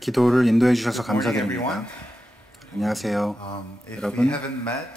기도를 인도해 주셔서 감사드립니다. 안녕하세요. Um, 여러분. we haven't met,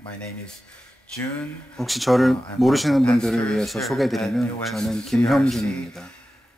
my name is June. 혹시 저를 Uh, 모르시는 분들을 위해서 US 저는 김형준입니다.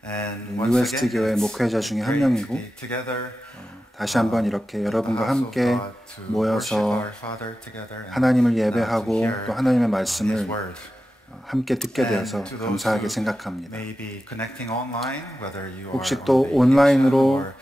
UST 교회 목회자 중에 한 명이고 다시 한번 이렇게 여러분과 함께 모여서 하나님을 예배하고 또 하나님의 말씀을. 함께 듣게 되어서 감사하게 생각합니다. 혹시 또 온라인으로 uh,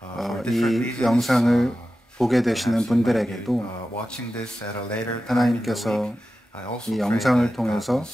어, 이 영상을 uh, 보게 되시는 분들에게도 uh, 하나님께서 이 영상을 통해서.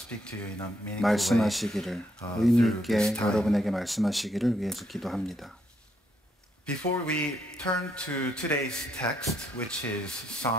말씀하시기를 uh, 의미 있게. 여러분에게 말씀하시기를 위해서 기도합니다.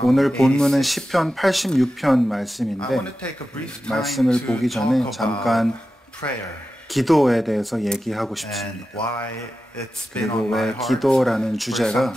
오늘 본문은 86, 시편 86편 I 말씀인데 말씀을 보기 전에 잠깐 기도에 대해서 얘기하고 싶습니다. 그리고 왜 기도라는 주제가.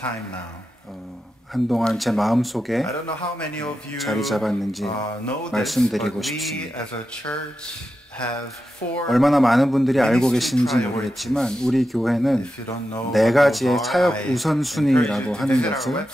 어, 한동안 제 마음속에 자리 잡았는지 uh, 말씀드리고 싶습니다. 얼마나 많은 분들이 알고 계신지 모르겠지만. 우리 교회는 네 가지의 사역 우선순위라고 하는 것을.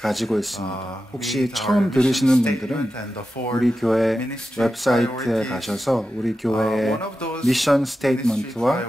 가지고 Uh, 있습니다. 혹시 처음 들으시는 분들은 우리 교회 웹사이트에. 가셔서 우리 Uh, 교회의 미션 스테이트먼트와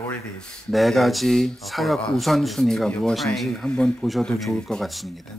네 가지 어, 사역 우선순위가 무엇인지 한번 보셔도 좋을. 것 같습니다.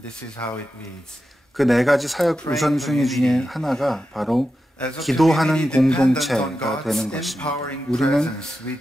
그 네 가지 사역 우선순위 중에. 하나가 바로 기도하는 공동체가 되는 것입니다. 우리는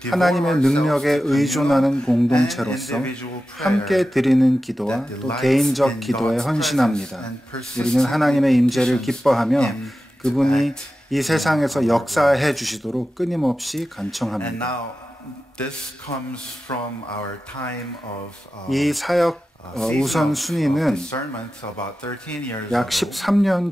하나님의 능력에 의존하는 공동체로서 함께 드리는 기도와 또 개인적 기도에 헌신합니다. 우리는 하나님의 임재를 기뻐하며 그분이 이 세상에서 역사해 주시도록 끊임없이 간청합니다. Now this comes from our time of uh, 이 사역 uh, 어, 우선 순위는 13 years 약 ago. 13년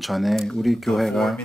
전에 우리 교회가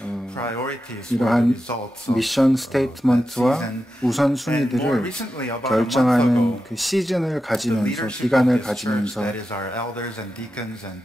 어, 이러한 미션 uh, 스테이트먼트와 우선 순위들을 a month 결정하는 그 시즌을 가지면서 기간을 가지면서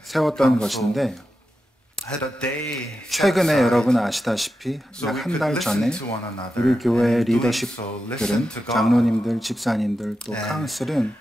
세웠던 것인데 최근에 여러분 아시다시피 약 한 달 전에 우리 교회 and doing so, 리더십들은 장로님들, 집사님들 또 카운슬은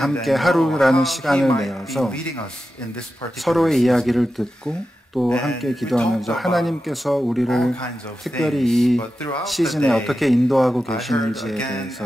함께 하루라는 시간을 내어서 서로의. 이야기를 듣고 또 함께 기도하면서 하나님께서 우리를 특별히 이 시즌에 어떻게 인도하고 계시는지에 대해서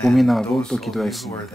고민하고 또 기도했습니다.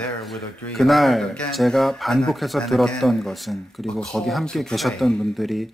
그날 제가 반복해서 들었던 것은 그리고 거기 함께 계셨던. 분들이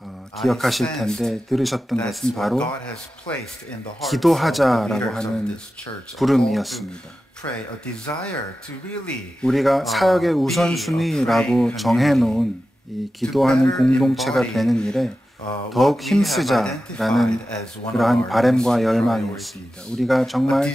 어, 기억하실 텐데 들으셨던 것은 바로 기도하자라고 하는 부름이었습니다. 우리가 uh, 사역의 우선순위라고 정해놓은 이 기도하는 공동체가 되는 일에 uh, 더욱 힘쓰자라는 그러한 바램과 열망이었습니다. priorities. 우리가 정말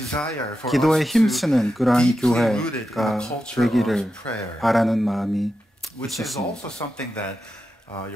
기도에 힘쓰는 그러한 교회가 되기를 바라는 마음이 uh,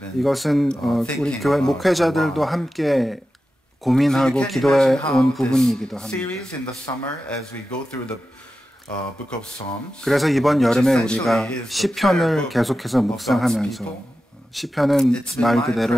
been 이것은 어, 우리 교회 목회자들도. 함께 고민하고 기도해 온 부분이기도 합니다. 그래서 이번 여름에 우리가 시편을 계속해서 묵상하면서. 시편은 말 그대로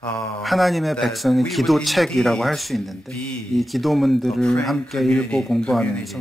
uh, 하나님의 백성의 기도책이라고 할 수 있는데 이 기도문들을 함께 읽고 공부하면서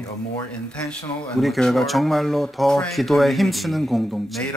우리 교회가 정말로 더 기도에 힘쓰는 공동체,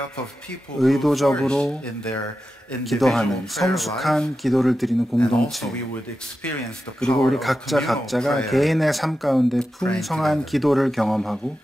의도적으로 기도하는. 성숙한 기도를 드리는 공동체 그리고 우리 각자 각자가. 개인의 삶 가운데 풍성한 기도를 경험하고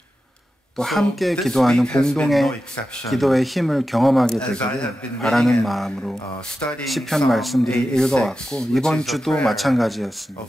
또 함께 기도하는 공동의. 기도의 힘을 경험하게 되기를 바라는 마음으로 uh, 시편 말씀들을 86, 읽어왔고 이번 주도 마찬가지였습니다.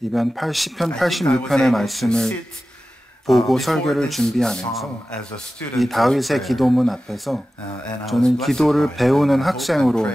이번 8, 시편 I think I was 86편의 able to 말씀을 보고 uh, 설교를 준비하면서 이 다윗의. 기도문 앞에서 Uh, 저는 기도를. 배우는 학생으로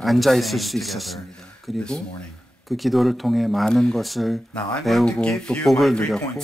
앉아 있을 수 있었습니다. 그리고. 그 기도를 통해 많은 것을 배우고 또 복을 누렸고.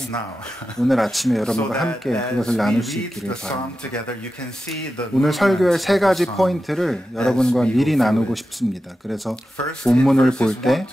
오늘 아침에 여러분과 함께 그것을 나눌 수 있기를 바랍니다. 오늘 설교의 세 가지. 포인트를 여러분과 미리 나누고. 싶습니다. 그래서 본문을 볼 때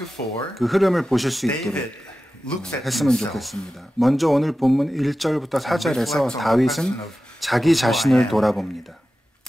그 흐름을 보실 수 있도록 했으면. 좋겠습니다. 먼저 오늘 본문 1절부터 4절에서 다윗은 자기 자신을 돌아봅니다.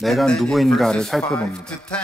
내가 누구인가를 verses 5 살펴봅니다. to 10,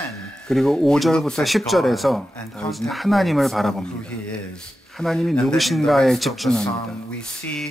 그리고 he looks 5절부터 at 10절에서 God and 다윗은 하나님을 바라봅니다. 하나님이 누구신가에 집중합니다.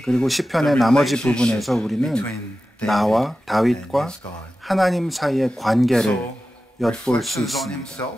그리고 시편의 나머지 부분에서 우리는 나와 다윗과. 하나님 사이의 관계를 엿볼 수 있습니다.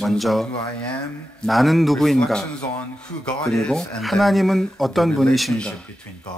먼저 나는 누구인가 그리고 하나님은 어떤 분이신가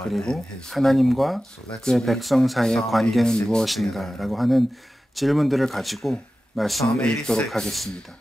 그리고 하나님과 그의 백성 사이의 관계는 86 무엇인가 라고 하는 질문들을 가지고 말씀을 읽도록 86. 하겠습니다.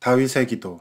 다윗의 기도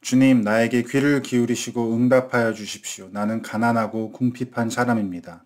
주님 나에게 귀를 기울이시고 응답하여 주십시오. 나는 가난하고 궁핍한 사람입니다.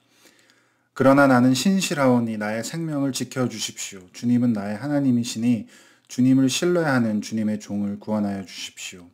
그러나 나는 신실하오니 나의 생명을 지켜 주십시오. 주님은 나의 하나님이시니 주님을 신뢰하는 주님의 종을 구원하여 주십시오.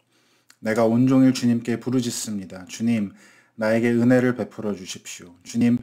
내가 온종일 주님께 부르짖습니다. 주님, 나에게 은혜를 베풀어 주십시오. 주님,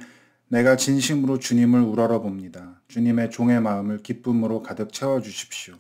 내가 진심으로 주님을 우러러 봅니다. 주님의 종의 마음을 기쁨으로 가득 채워 주십시오.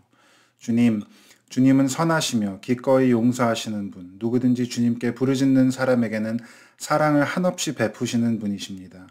주님, 주님은 선하시며 기꺼이 용서하시는 분, 누구든지 주님께 부르짖는 사람에게는 사랑을 한없이 베푸시는 분이십니다.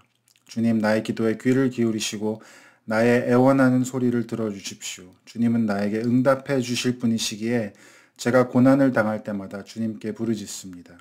주님, 나의 기도에 귀를 기울이시고 나의 애원하는 소리를 들어주십시오. 주님은 나에게 응답해 주실 분이시기에 제가 고난을 당할 때마다 주님께 부르짖습니다.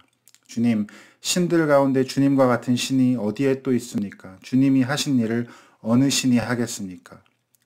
주님, 신들 가운데 주님과 같은 신이 어디에 또 있습니까? 주님이 하신 일을 어느 신이 하겠습니까?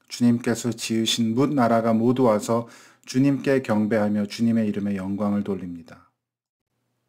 주님께서 지으신 뭇 나라가 모두 와서 주님께 경배하며 주님의 이름에 영광을 돌립니다.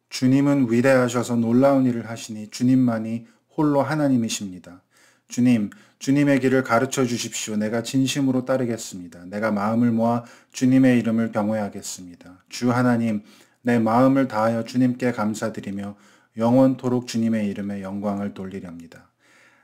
주님은 위대하셔서 놀라운 일을 하시니 주님만이 홀로 하나님이십니다. 주님, 주님의 길을 가르쳐 주십시오. 내가 진심으로 따르겠습니다. 내가 마음을 모아 주님의 이름을 경외하겠습니다. 주 하나님, 내 마음을 다하여 주님께 감사드리며 영원토록 주님의 이름에 영광을 돌리렵니다.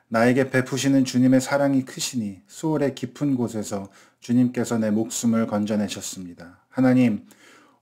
나에게 베푸시는 주님의 사랑이 크시니 수월의 깊은 곳에서 주님께서 내 목숨을 건져내셨습니다. 하나님,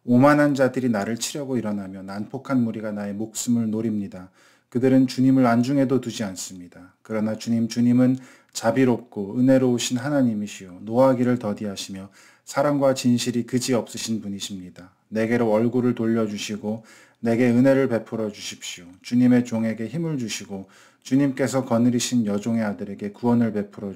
오만한 자들이 나를 치려고 일어나며 난폭한 무리가 나의 목숨을 노립니다. 그들은 주님을 안중에도 두지 않습니다. 그러나 주님, 주님은 자비롭고 은혜로우신 하나님이시요 노하기를 더디하시며 사랑과 진실이 그지 없으신 분이십니다. 내게로 얼굴을 돌려주시고 내게 은혜를 베풀어 주십시오. 주님의 종에게 힘을 주시고 주님께서 거느리신 여종의 아들에게 구원을 베풀어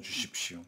주십시오.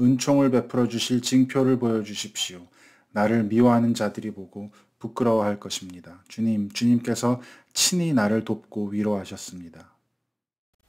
은총을 베풀어 주실 징표를 보여 주십시오. 나를 미워하는 자들이 보고 부끄러워할 것입니다. 주님, 주님께서 친히 나를 돕고 위로하셨습니다.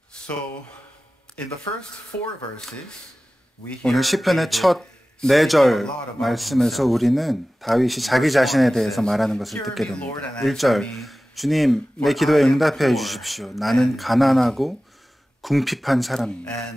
So, in the first four verses, we hear 오늘 시편의 첫 speak 네 a 절 lot about 말씀에서 himself. 우리는 다윗이 자기 자신에 대해서 말하는 것을 듣게 됩니다. 1절 주님 내 기도에 응답해 주십시오. 나는 가난하고 궁핍한 사람입니다.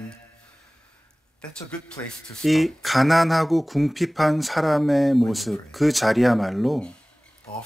이. 가난하고 궁핍한 사람의 모습 그 자리야말로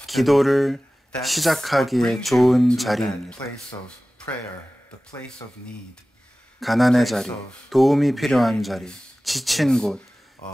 기도를 시작하기에 좋은 자리입니다. 가난의 자리, 도움이 필요한 자리, 지친 곳,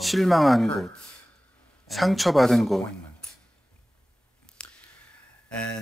실망한 곳, 상처받은 곳,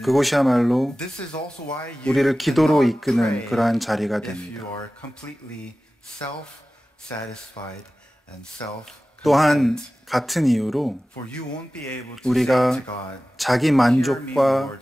그곳이야말로 우리를 기도로 이끄는 그러한 자리가 됩니다. 또한 같은 이유로 우리가 자기 "Hear me, 만족과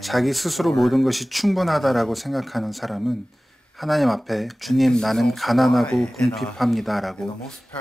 자기 스스로 poor." 모든 것이 충분하다라고 생각하는 사람은 하나님 앞에 주님 나는 가난하고 궁핍합니다라고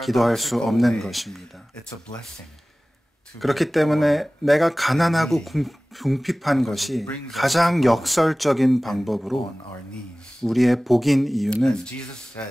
기도할 수 없는 것입니다. 그렇기 때문에 내가 가난하고 궁- 궁핍한 것이 가장 역설적인 방법으로. 우리의 복인 이유는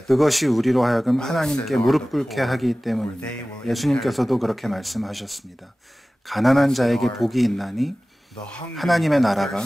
그것이 우리로 하여금 하나님께 무릎 꿇게 하기 때문입니다. 예수님께서도 그렇게 말씀하셨습니다. 가난한 자에게 복이 있나니 "The hungry 하나님의 나라가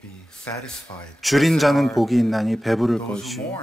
be satisfied." 줄인 자는 복이 있나니 배부를 것이요.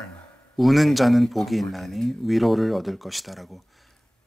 우는 자는 복이 있나니 위로를 얻을 것이다라고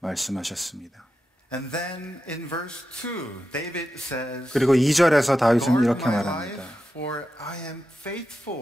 말씀하셨습니다. And then in verse 2, David says, 그리고 2절에서 다윗은 이렇게 말합니다.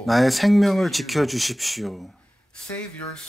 나의 생명을 지켜 주십시오.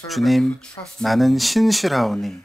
주님, 나는 신실하오니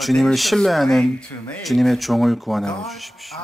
주님을 신뢰하는. 주님의 종을 구원하여 주십시오.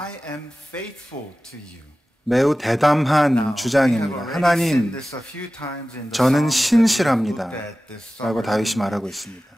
매우 대담한 주장입니다. 하나님, 저는 신실합니다. 라고. 다윗이 말하고 있습니다.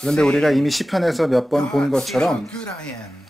그런데 우리가 이미 시편에서 몇 번본 "God, see how 것처럼 good I am."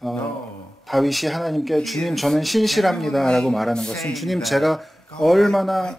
어. 다윗이 하나님께 주님 저는 신실합니다라고 말하는 것은 주님 제가 얼마나.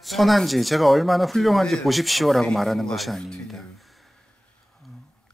선한지, 제가 얼마나 훌륭한지 보십시오라고 말하는 것이 아닙니다.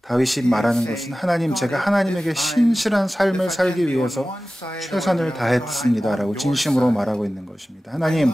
다윗이 말하는 것은 하나님 제가 하나님에게 신실한 삶을 살기 위해서 최선을 다했습니다라고 진심으로 말하고 있는 것입니다. 하나님,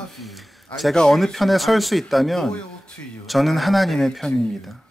제가 어느 편에 설 수 있다면 저는 하나님의 편입니다.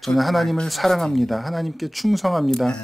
저는 하나님을 사랑합니다. 하나님께 충성합니다.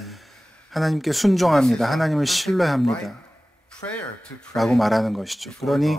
하나님께 순종합니다. 하나님을 신뢰합니다. 라고 말하는 것이죠. 그러니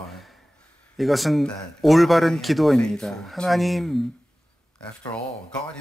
이것은 올바른 기도입니다. 하나님,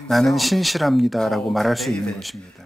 나는 신실합니다 라고 말할 수 있는 것입니다.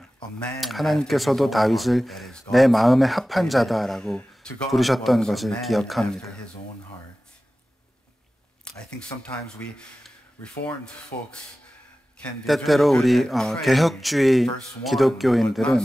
하나님께서도 다윗을 내 마음에 합한 자다 라고 부르셨던 것을 기억합니다. 때때로 우리 어, 개혁주의 기독교인들은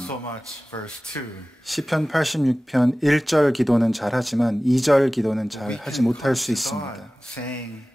시편 86편 1절 기도는 잘하지만 2절 기도는 잘 하지 못할 수 있습니다.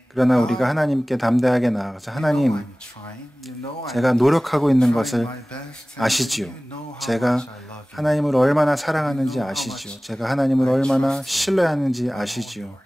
그러나 우리가 하나님께 담대하게 나아가서 하나님, 제가 노력하고 있는 것을 아시지요. 제가 하나님을 얼마나 사랑하는지 아시지요. 제가 하나님을 얼마나 신뢰하는지 아시지요.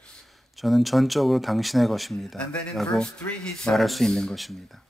저는 전적으로 당신의 것입니다. 라고 말할 수 있는 것입니다.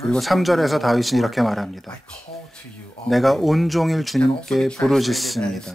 그리고 3절에서 다윗은 이렇게 말합니다. 내가 온종일 주님께 부르짖습니다.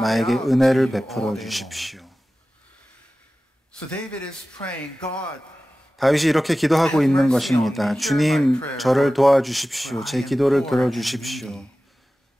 나에게 은혜를 베풀어 주십시오. 다윗이 이렇게 기도하고 있는 것입니다. 주님, 저를 도와주십시오. 제 기도를 들어주십시오.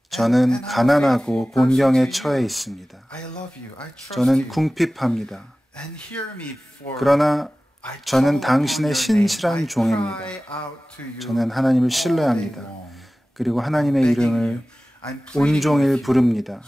저는 가난하고 곤경에 처해 있습니다. 저는 궁핍합니다. 그러나 저는 당신의 신실한 종입니다. 저는 하나님을 신뢰합니다. 그리고 하나님의 이름을 온종일 부릅니다.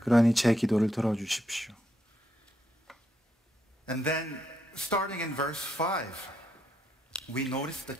그러니 제 기도를 들어주십시오.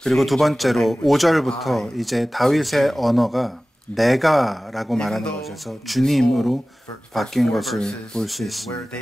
그리고 두 번째로 5절부터 이제 다윗의 언어가 내가 라고 말하는 것에서 주님으로 바뀐 것을 볼 수 있습니다.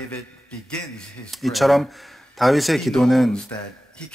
이처럼 다윗의 기도는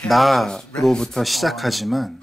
나로부터 시작하지만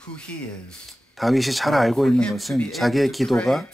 다윗이 잘 알고 있는 것은 자기의 기도가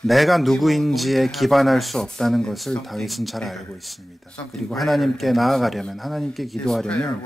내가 누구인지에 기반할 수 없다는 것을 다윗은 잘 알고 있습니다. 그리고 하나님께 나아가려면, 하나님께 기도하려면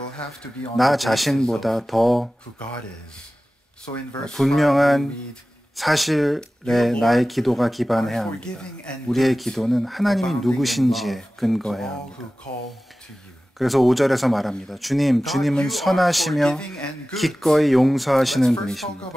나 자신보다 더 분명한 사실에 나의 기도가 기반해야 합니다. 우리의 기도는 하나님이 누구신지에 근거해야 합니다. 그래서 5절에서 말합니다. 주님, 주님은 선하시며 기꺼이 용서하시는 분이십니다.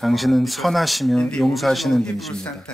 당신은 선하시며 용서하시는 분이십니다.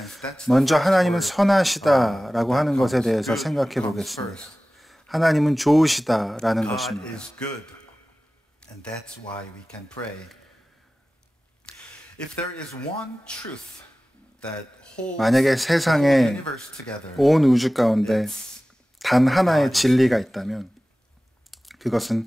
먼저 하나님은 선하시다라고 하는 것에 대해서 생각해 보겠습니다. 하나님은 좋으시다라는 것입니다. 만약에 세상에 온 우주 가운데 단 하나의 진리가 있다면 그것은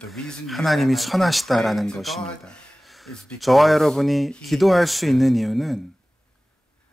하나님이 선하시다라는 것입니다. 저와 여러분이 기도할 수 있는 이유는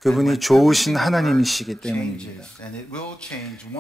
그분이 좋으신 하나님이시기 때문입니다.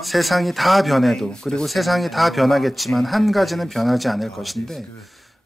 세상이 다 변해도 그리고 세상이 다 변하겠지만 한 가지는 변하지 않을 것인데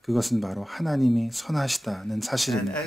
그것은 바로 하나님이 선하시다는 사실입니다.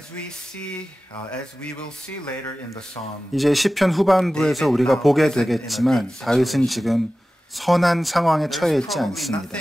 이제 시편 후반부에서 우리가 보게 되겠지만 다윗은 지금 선한 상황에 처해 있지 않습니다.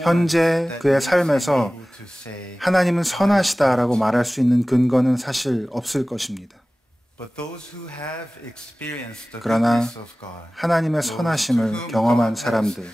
현재 그의 삶에서 하나님은 선하시다라고 말할 수 있는 근거는 사실 없을 것입니다. 그러나 하나님의 선하심을 경험한 사람들,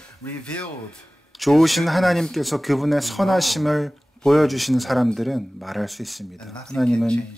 좋으신 하나님께서 그분의 선하심을 보여주신 사람들은 말할 수 있습니다. 하나님은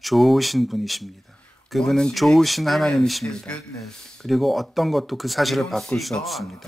좋으신 분이십니다. 그분은 좋으신 하나님이십니다. 그리고 어떤 것도 그 사실을 바꿀 수 없습니다.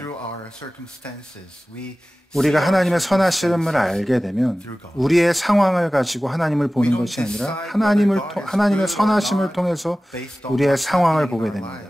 우리가 하나님의 선하심을 알게 되면 우리의 상황을 가지고 하나님을 보는 것이 아니라 하나님을 하나님의 선하심을 통해서 우리의 상황을 보게 됩니다.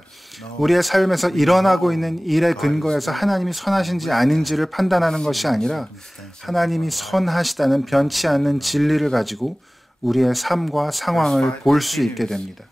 우리의 삶에서 일어나고 있는 일의 근거에서 하나님이 선하신지 아닌지를 판단하는 것이 아니라 하나님이 선하시다는 변치 않는 진리를 가지고 우리의 삶과 상황을 볼 수 있게 됩니다.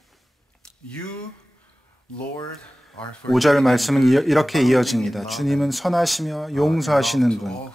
5절 말씀은 이렇게 이어집니다. 주님은 선하시며 용서하시는 분,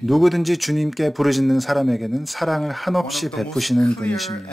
누구든지 주님께 부르짖는 사람에게는 사랑을 한없이 베푸시는 분이십니다.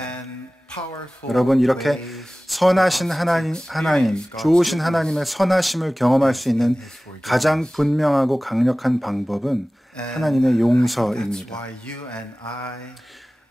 여러분 이렇게 선하신 하나님, 하나님, 좋으신 하나님의 선하심을 경험할 수 있는 가장 분명하고 강력한 방법은 하나님의 용서입니다.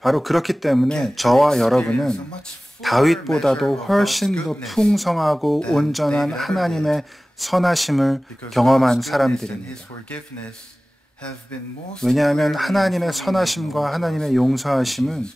바로 그렇기 때문에 저와 여러분은 다윗보다도 훨씬 더 풍성하고 온전한 하나님의 선하심을 경험한 사람들입니다. 왜냐하면 하나님의 선하심과 하나님의 용서하심은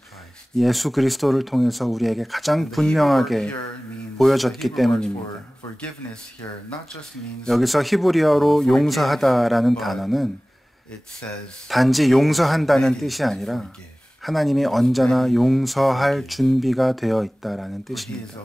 예수 그리스도를 통해서 우리에게 가장 분명하게 보여졌기 때문입니다. 여기서 히브리어로 용서하다라는 단어는 단지 용서한다는 뜻이 아니라 하나님이 언제나 용서할 준비가 되어 있다라는 뜻입니다.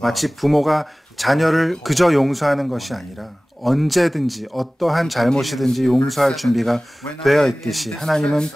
마치 부모가 자녀를 그저 용서하는 것이 아니라 언제든지 어떠한 잘못이든지 용서할 준비가 되어 있듯이 하나님은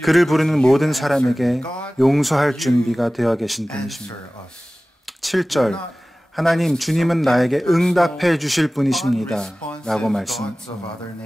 그를 부르는 모든 사람에게 용서할 준비가 되어 계신 분이십니다. 7절 하나님 주님은 나에게 응답해 주실 분이십니다. 라고 말씀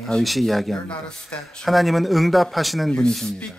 다윗이 이야기합니다. 하나님은 응답하시는 분이십니다.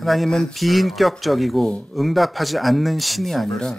하나님은 비인격적이고 응답하지 않는 신이 아니라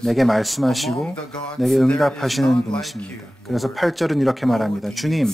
내게 말씀하시고 내게 응답하시는 분이십니다. 그래서 8절은 이렇게 말합니다. 주님,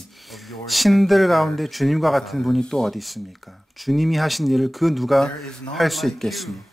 신들 가운데 주님과 같은 분이 또 어디 있습니까? 주님이 하신 일을 그 누가 할 수 있겠습니까?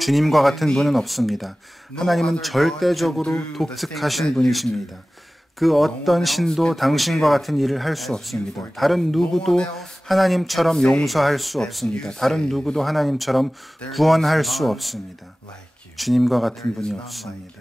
주님과 같은 분은 없습니다. 하나님은 절대적으로 독특하신 분이십니다. 그 어떤 신도 당신과 같은 일을 할 수 없습니다. 다른 누구도 하나님처럼 용서할 수 없습니다. 다른 누구도 하나님처럼 구원할 수 없습니다. 주님과 같은 분이 없습니다.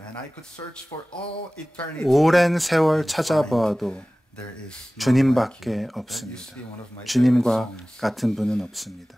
오랜 세월 찾아보아도 주님밖에 없습니다. 주님과 같은 분은 없습니다.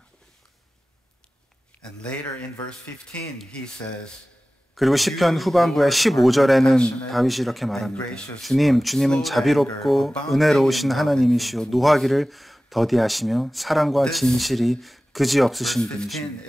그리고 시편 후반부의 15절에는 다윗이 이렇게 말합니다. 주님, 주님은 자비롭고 은혜로우신 하나님이시오 노하기를 더디하시며 사랑과 진실이 그지 없으신 분이십니다.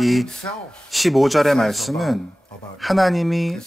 이 15절의 말씀은 하나님이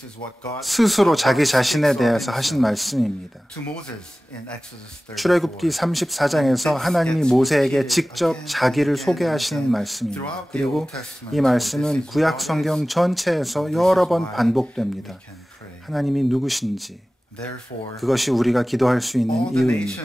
스스로 자기 자신에 대해서 하신 말씀입니다. 출애굽기 34장에서 하나님이 모세에게 직접 자기를 소개하시는 말씀입니다. 그리고 이 말씀은 구약 성경 전체에서 여러 번 반복됩니다. 하나님이 누구신지, 그것이 우리가 기도할 수 있는 이유입니다.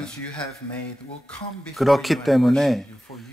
그렇기 때문에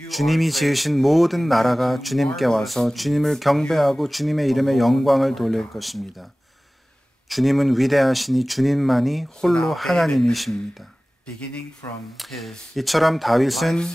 주님이 지으신 모든 나라가 주님께 와서 주님을 경배하고 주님의 이름에 영광을 돌릴 것입니다. 주님은 위대하시니 주님만이 홀로 하나님이십니다. 이처럼 다윗은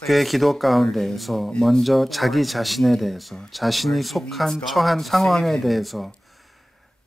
그의 기도 가운데에서 먼저 자기 자신에 대해서 자신이 속한 처한 상황에 대해서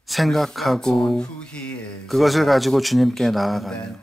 생각하고 그것을 가지고 주님께 나아가며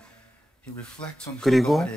그리고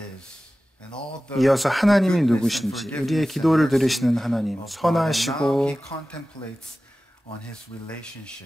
이어서 하나님이 누구신지 우리의 기도를 들으시는 하나님 선하시고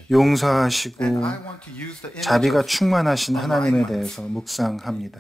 용서하시고 자비가 충만하신 하나님에 대해서 묵상합니다.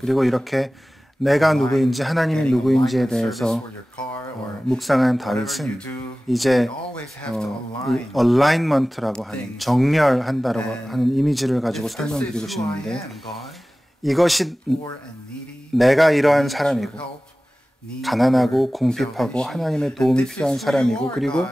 그리고 이렇게 내가 누구인지 하나님이 누구인지에 대해서 어, 묵상한 다윗은 이제 어, 이 alignment라고 하는 정렬한다라고 하는 이미지를 가지고 설명드리고 싶은데 이것이 내가 이러한 사람이고 가난하고 궁핍하고 하나님의 도움이 필요한 사람이고 그리고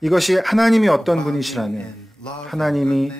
이것이 하나님이 어떤 분이시라면 하나님이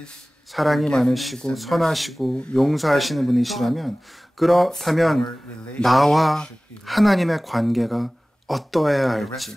사랑이 많으시고 선하시고 용서하시는 분이시라면 그렇다면 나와 하나님의 관계가 어떠해야 할지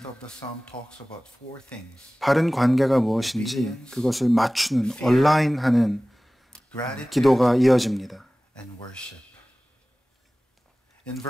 바른 관계가 무엇인지 그것을 맞추는 얼라인하는 기도가 이어집니다.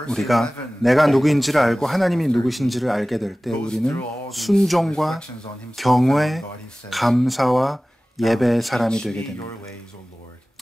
우리가 내가 누구인지를 알고 하나님이 누구신지를 알게 될 때 우리는 순종과 경외, 감사와 예배의 사람이 되게 됩니다.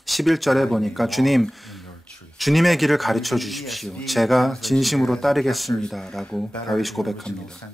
11절에 보니까 주님 주님의 길을 가르쳐 주십시오. 제가 진심으로 따르겠습니다. 라고 다윗이 고백합니다.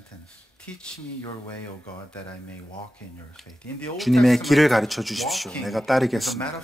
주님의 길을 가르쳐 주십시오. 내가 따르겠습니다.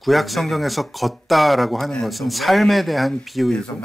구약 성경에서 걷다라고 하는 것은 삶에 대한 비유이고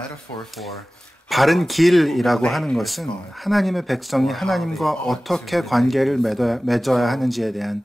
바른 길이라고 하는 것은 하나님의 백성이 하나님과 어떻게 관계를 맺어야 하는지에 대한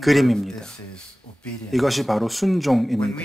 그림입니다. 이것이 바로 순종입니다.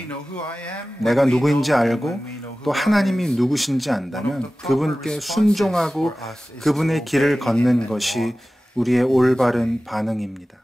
내가 누구인지 알고 또 하나님이 누구신지 안다면 그분께 순종하고 그분의 길을 걷는 것이 우리의 올바른 반응입니다.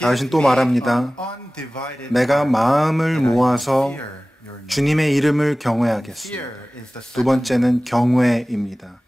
다윗은 "Give 또 말합니다. 내가 마음을 모아서 fear your name." 주님의 이름을 경외하겠습니다. 두 번째는 경외입니다.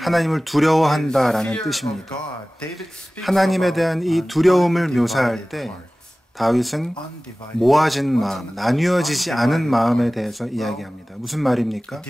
하나님을 두려워한다라는 뜻입니다. 하나님에 대한 이 두려움을 묘사할 때. 다윗은 모아진. 마음, 나뉘어지지 않은 마음에 대해서 이야기합니다. 무슨 말입니까?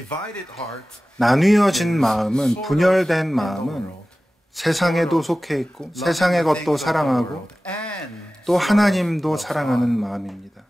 나뉘어진 마음은 분열된 마음은. 세상에도 속해 있고 세상의 것도 사랑하고 또 하나님도 사랑하는. 마음입니다.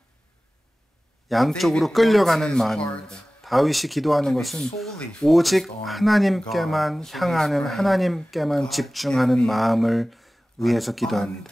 양쪽으로 끌려가는 마음입니다. 다윗이 기도하는 것은 오직 하나님께만 향하는 하나님께만 집중하는 마음을 위해서 기도합니다.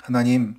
하나님,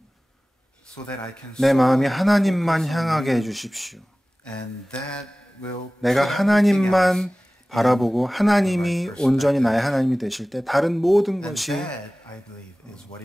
내 마음이 하나님만 향하게. 해주십시오. 내가 하나님만 바라보고 하나님이 온전히 나의 하나님이 되실 때 다른 모든 것이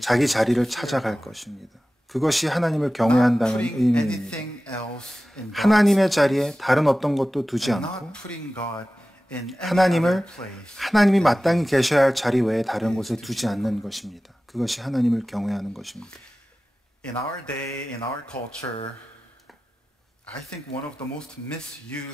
자기. 자리를 찾아갈 것입니다. 그것이 하나님을 경외한다는 의미입니다. 하나님의 자리에 다른 어떤 것도 두지 않고 하나님을. 하나님이 마땅히 계셔야 할 자리 외에 다른 곳에 두지 않는 것입니다. 그것이 하나님을 경외하는 것입니다.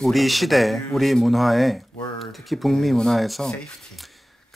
우리 시대, 우리 문화에 특히 북미 문화에서.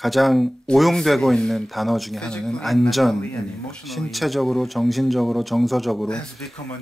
가장 오용되고 있는 단어 중에 하나는 안전입니다. 신체적으로, 정신적으로, 정서적으로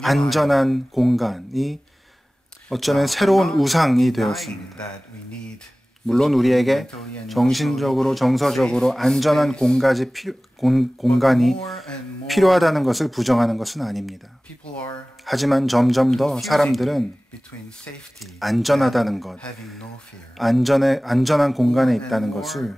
안전한 공간이 어쩌면 새로운 우상이 되었습니다. 물론 우리에게 정신적으로, 정서적으로 안전한 공간이, 필요, 공, 공간이 필요하다는 것을 부정하는 것은 아닙니다. 하지만 점점 더 사람들은 안전하다는 것. 안전에, 안전한 공간에 있다는 것을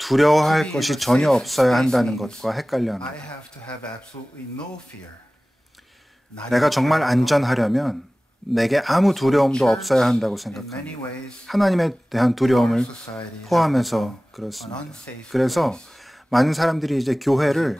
두려워할 것이 전혀 없어야 한다는 것과 헷갈려 합니다. 내가 정말 안전하려면 내게 아무 두려움도 없어야 한다고 생각합니다. 하나님에 대한 두려움을 포함해서 그렇습니다. 그래서 많은 사람들이 이제 교회를.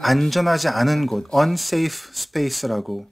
안전하지 않은 곳, unsafe space라고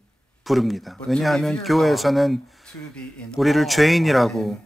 부릅니다. 왜냐하면 교회에서는 우리를 죄인이라고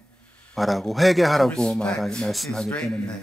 말하고 회개하라고 말하, 말씀하기 때문입니다.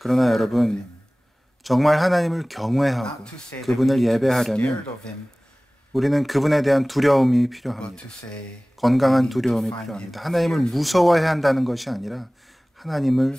그러나 여러분 정말 하나님을 경외하고 그분을 예배하려면 우리는 그분에 대한 두려움이 필요합니다. 건강한 두려움이 필요합니다. 하나님을 무서워해야 한다는 것이 아니라 하나님을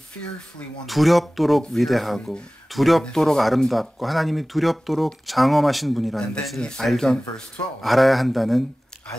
두렵도록 위대하고 두렵도록 아름답고 하나님이 두렵도록 장엄하신 분이라는 것을 알견 in verse 12, 알아야 한다는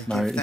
말입니다.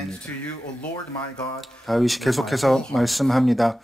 다윗이 계속해서 말씀합니다.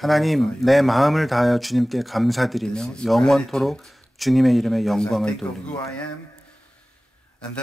하나님 glorify you. 내 마음을 다하여 주님께 감사드리며 영원토록 주님의 이름에 영광을 돌립니다.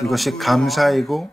이것이 감사이고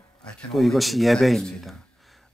또 이것이 예배입니다.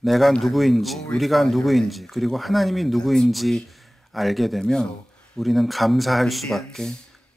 내가 누구인지, 우리가 누구인지, 그리고 하나님이 누구인지 알게 되면 우리는 감사할 수밖에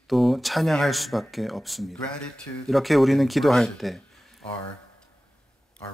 또 찬양할 수밖에 없습니다. 이렇게 우리는 기도할 때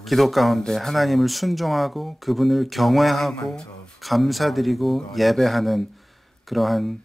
기도 가운데 하나님을 순종하고 그분을 경외하고 감사드리고 예배하는 그러한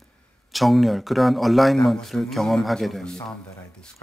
정렬, 그러한 얼라인먼트를 경험하게 됩니다.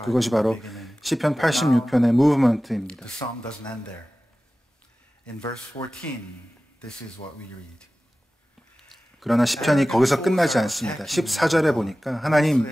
그것이 바로 시편 86편의 무브먼트입니다. The psalm doesn't end there. In verse 14, this is what we read. 그러나 시편이 거기서 끝나지 않습니다. 14절에 보니까 하나님.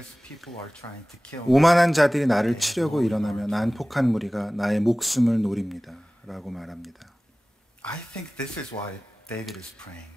오만한 자들이 나를 치려고 일어나며 난폭한 무리가 나의 목숨을 노립니다. 라고 말합니다. I think this is why David is praying.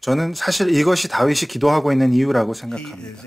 저는 사실 이것이 다윗이 기도하고 있는 이유라고 생각합니다.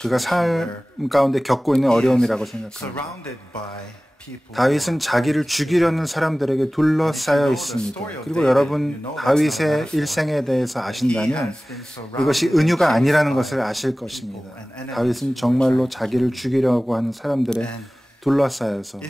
그가 삶 가운데 겪고 있는 어려움이라고 생각합니다. 다윗은 자기를 죽이려는 사람들에게 둘러싸여 있습니다. 그리고 여러분 다윗의 일생에 대해서 아신다면 이것이 은유가 아니라는 것을 아실 것입니다. 다윗은 정말로 자기를 죽이려고 하는 사람들에 둘러싸여서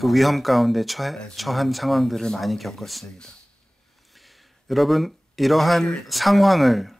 그 위험 가운데 처해, 처한 상황들을 많이 겪었습니다. 여러분 이러한 상황을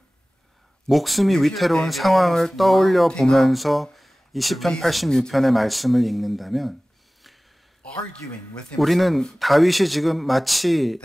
목숨이 위태로운 상황을 떠올려 보면서 이 시편 86편의 말씀을 읽는다면 우리는 다윗이 지금 마치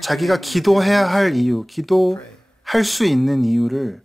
자기가 기도해야 할 이유, 기도할 수 있는 이유를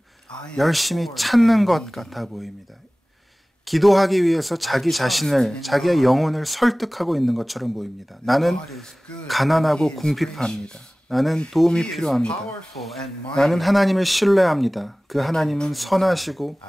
열심히 찾는 것 같아 보입니다. 기도하기 위해서 자기 자신을 자기의 영혼을 설득하고 있는 것처럼 보입니다. 나는 가난하고 궁핍합니다. 나는 도움이 필요합니다. 나는 하나님을 신뢰합니다. 그 하나님은 선하시고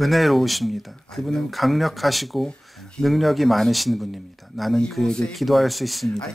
은혜로우십니다. 그분은 강력하시고 능력이 많으신 분입니다. 나는 그에게 기도할 수 있습니다.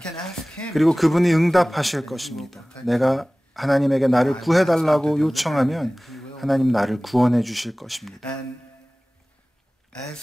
그리고 그분이 응답하실 것입니다. 내가 하나님에게 나를 구해달라고 요청하면 하나님 나를 구원해 주실 것입니다.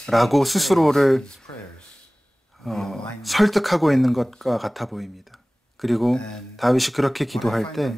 라고 스스로를 어, 설득하고 있는 것과 같아 보입니다. 그리고 다윗이 그렇게 기도할 때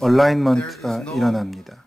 얼라인먼트가 일어납니다.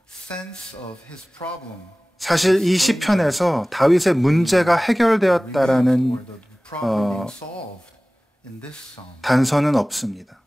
사실 이 시편에서 다윗의 문제가 해결되었다라는 어, 단서는 없습니다.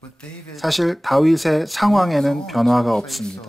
사실 다윗의 상황에는 변화가 없습니다.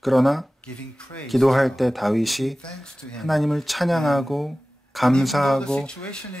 그러나 기도할 때 다윗이 하나님을 찬양하고 감사하고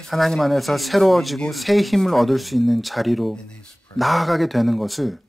하나님 안에서 새로워지고 새 힘을 얻을 수 있는 자리로 나아가게 되는 것을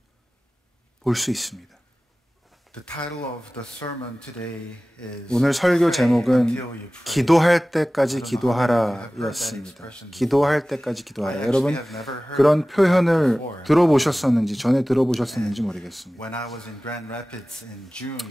볼 수 있습니다. 오늘 설교 제목은 기도할 때까지 기도하라였습니다. 기도할 때까지 기도하라. 여러분 그런 표현을 들어보셨었는지 전에 들어보셨었는지 모르겠습니다.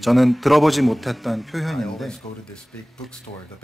저는 들어보지 못했던 표현인데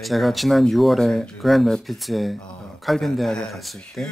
제가 지난 6월에 그랜 래피드에 칼빈 대학에 갔을 때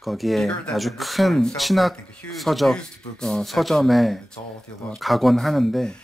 거기에 아주 큰 신학 서적 어, 서점에 어, 가곤 하는데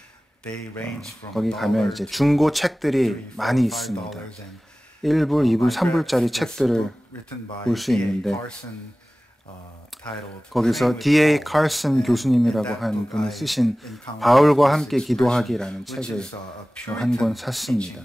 어, 거기 가면 이제 중고 책들이 많이 있습니다. 1불, 2불, 3불짜리 책들을 볼 수 있는데 거기서 D.A. 칼슨 교수님이라고 한 분이 쓰신 바울과 함께 기도하기라는 책을 한 권 샀습니다.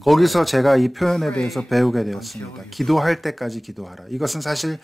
거기서 제가 이 표현에 대해서 배우게 되었습니다. 기도할 때까지 기도하라. 이것은 사실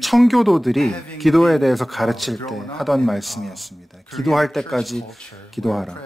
청교도들이 기도에 대해서 가르칠 때 하던 말씀이었습니다. 기도할 때까지 기도하라.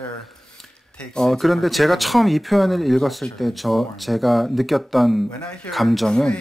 어, 그런데 제가 처음 이 표현을 읽었을 때 저 제가 느꼈던 감정은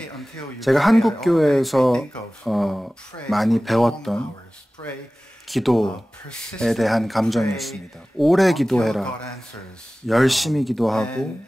제가 한국 교회에서 어, 많이 배웠던 기도에 대한 감정이었습니다. 오래 기도해라. 열심히 기도하고 어,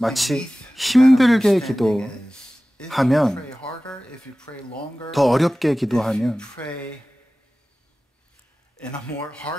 마치 힘들게 기도하면 더 어렵게 기도하면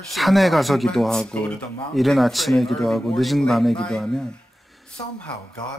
산에 가서 기도하고 이른 아침에 기도하고 늦은 밤에 기도하면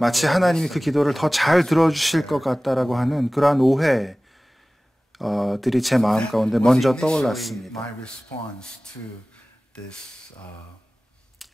마치 하나님이 그 기도를 더 잘 들어주실 것 같다라고 하는 그러한 오해들이 제 마음 가운데 먼저 떠올랐습니다.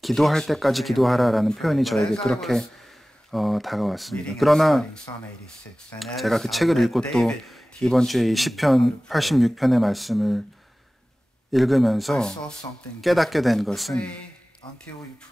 기도할 때까지 기도하라라는 표현이 저에게 그렇게 어, 다가왔습니다. 그러나 제가 그 책을 읽고 또 이번 주에 이 시편 86편의 말씀을 읽으면서 깨닫게 된 것은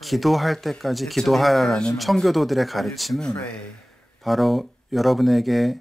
기도할 때까지 기도하라라는 청교도들의 가르침은 바로 여러분에게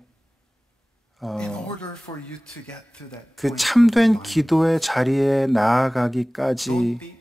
어, 그 참된 기도의 자리에 나아가기까지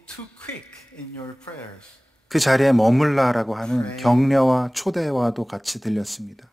그 자리에 머물라라고 하는 격려와 초대와도 같이 들렸습니다.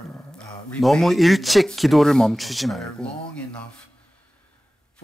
어, 너무 일찍 기도를 멈추지 말고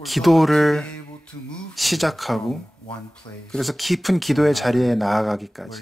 기도를 시작하고 그래서 깊은 기도의 자리에 나아가기까지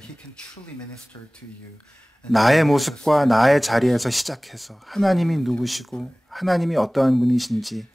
나의 모습과 나의 자리에서 시작해서 하나님이 누구시고 하나님이 어떠한 분이신지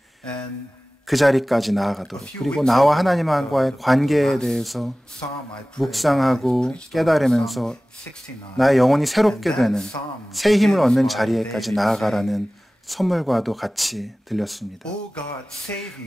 그 자리까지 나아가도록 그리고 나와 하나님과의 관계에 대해서 묵상하고 깨달으면서 나의 영혼이 새롭게 되는 새 힘을 얻는 자리에까지 나아가라는 선물과도 같이 들렸습니다.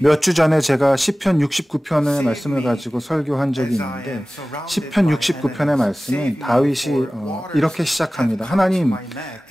몇 주 전에 제가 시편 69편의 말씀을 가지고 설교한 적이 있는데 시편 69편의 말씀은 다윗이 어, 이렇게 시작합니다. 하나님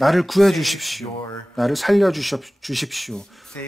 나를 구해 주십시오. 나를 살려 주십시오.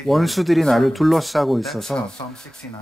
원수들이 나를 둘러싸고 있어서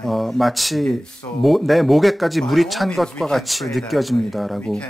어, 마치 모, 내 목에까지 물이 찬 것과 같이 느껴집니다라고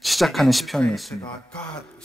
시작하는 시편이었습니다.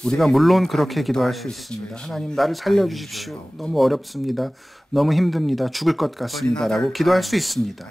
우리가 물론 그렇게 기도할 수 있습니다. 하나님 나를 살려주십시오. 너무 어렵습니다. 너무 힘듭니다. 죽을 것 같습니다. 라고 기도할 수 있습니다.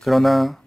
그러나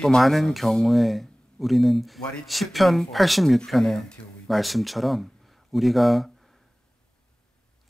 또 많은 경우에 우리는 시편 86편의 말씀처럼 우리가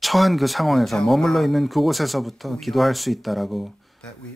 처한 그 상황에서 머물러 있는 그곳에서부터 기도할 수 있다라고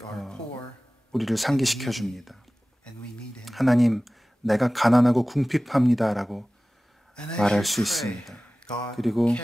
어, 우리를 상기시켜 줍니다. 하나님, 내가 가난하고 궁핍합니다라고 말할 수 있습니다. 그리고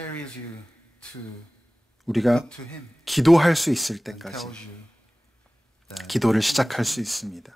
우리가 기도할 수 있을 때까지 기도를 시작할 수 있습니다.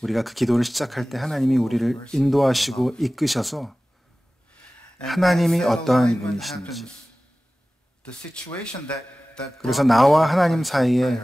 우리가 그 기도를 시작할 때 하나님이 우리를 인도하시고 이끄셔서 하나님이 어떠한 분이신지. 그래서 나와 하나님 사이에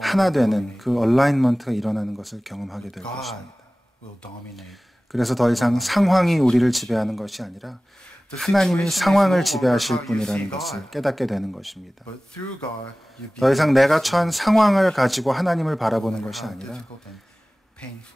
하나 되는. 그 얼라인먼트가 일어나는 것을 경험하게 될 것입니다. 그래서 더 이상 상황이 우리를 지배하는 것이 아니라 하나님이 상황을 지배하실 분이라는 것을 깨닫게 되는 것입니다. 더 이상 내가 처한 상황을 가지고 하나님을 바라보는 것이 아니라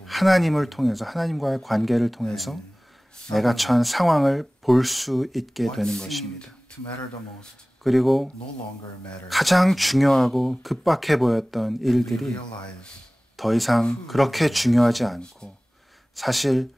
하나님을 통해서 하나님과의 관계를 통해서 내가 처한 상황을 볼 수 있게 되는 것입니다. 그리고. 가장 중요하고 급박해 보였던 일들이 더 이상 그렇게 중요하지 않고 사실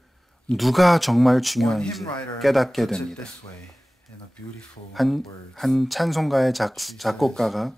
누가 정말 중요한지 깨닫게 됩니다. 한. 한 찬송가의 작, 작곡가가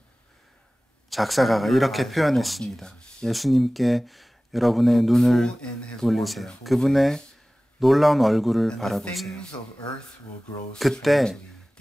작사가가 이렇게 표현했습니다. 예수님께 여러분의 눈을 돌리세요. 그분의 놀라운 얼굴을 바라보세요. 그때.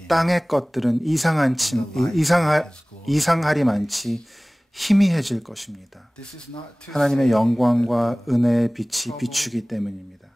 땅의 것들은 이상한 침, 이상하, 이상하리 많지 희미해질 것입니다. 하나님의 영광과 은혜의 빛이 비추기 때문입니다.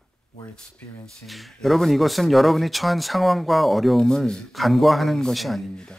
여러분 이것은 여러분이 처한 상황과 어려움을 간과하는 것이 아닙니다.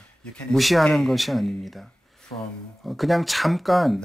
무시하는 것이 아닙니다. 어, 그냥 잠깐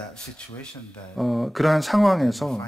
어, 그러한 상황에서.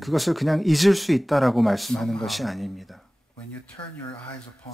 그것을 그냥 잊을 수 있다라고 말씀하는 것이 아닙니다.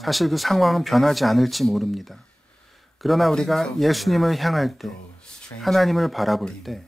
사실 그 상황은 변하지 않을지 모릅니다. 그러나 우리가 예수님을 향할 때 하나님을 바라볼 때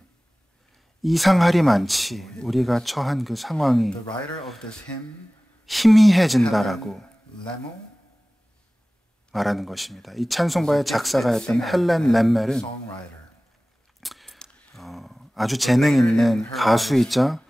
이상하리 많지 우리가 처한 그 상황이 희미해진다라고 말하는 것입니다. 이 찬송가의 작사가였던 헬렌 렘멜은 songwriter. 아주 재능 있는 가수이자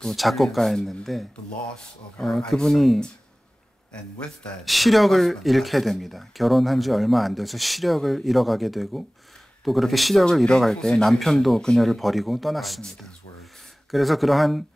또 작곡가였는데 어, 그분이 시력을 잃게. 됩니다. 결혼한 지 얼마 안 돼서 시력을 잃어가게 되고 또 그렇게 시력을 잃어갈 때 남편도 그녀를 버리고 떠났습니다. 그래서 그러한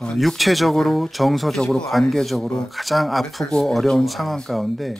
어, 육체적으로 정서적으로 관계적으로 가장 아프고 어려운 상황 가운데.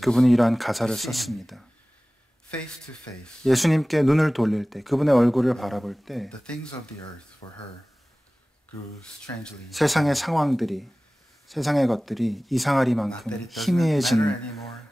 그분이 이러한 가사를 썼습니다. 예수님께 눈을 돌릴 때 그분의 얼굴을 바라볼 때. 세상의 상황들이 세상의 것들이 이상하리만큼 희미해진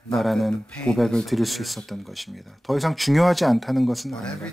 나라는 고백을 드릴 수 있었던 것입니다. 더 이상 중요하지 않다는 것은 아니라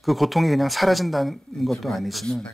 그 고통이 그냥 사라진다는 것도 아니지만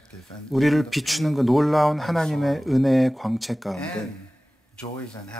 우리를 비추는 그 놀라운 하나님의 은혜의 광채 가운데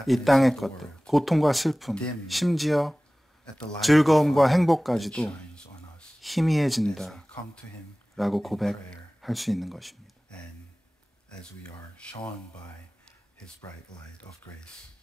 이 땅의 것들, 고통과 슬픔, 심지어 즐거움과 행복까지도 희미해진다 라고 to Him 고백할 수 있는 것입니다.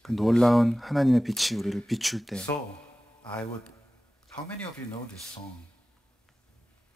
그 놀라운 하나님의 빛이 우리를 비출 때?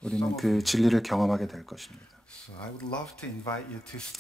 우리는 그 진리를 경험하게 될 것입니다.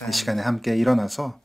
이 시간에 함께 일어나서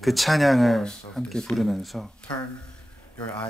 그. 찬양을 함께. 부르면서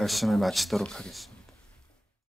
말씀을 마치도록. 하겠습니다.